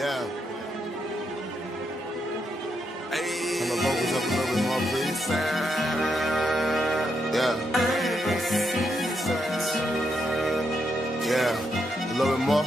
Yeah. Turn the vocals up a little bit more, please. Yeah. Yeah. A little bit more.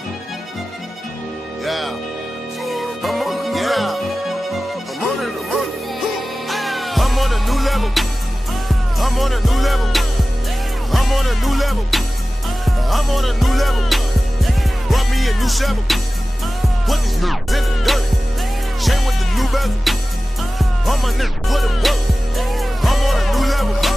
Yeah. I'm on, yeah. I'm on it, I'm on it. I'm on a new level. I'm on a new level. I'm on a new level. I'm on a new level. Brought me a new shovel.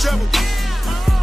A shovel.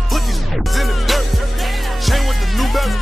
Put these in the dirt. Chain with the new bezel.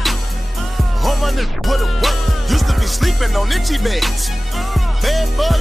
All my niggas put it work. Used to be sleeping on itchy beds. Bed bugs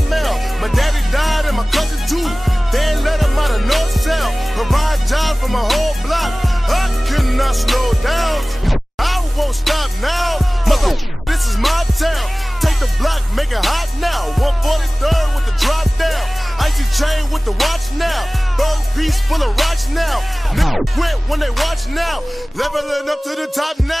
piece full of rocks now. Niggas quit when they watch now. Leveling up to the top now.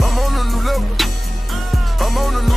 I'm on a new level. I'm on a new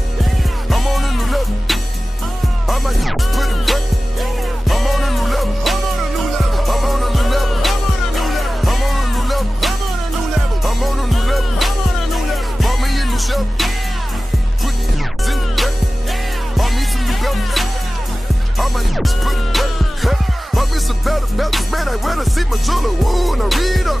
It's a better belters, man. I wear to see my jeweler. Woo, and I read up.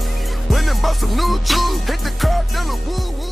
When them bought some new jewels. Hit the car, then a woo woo.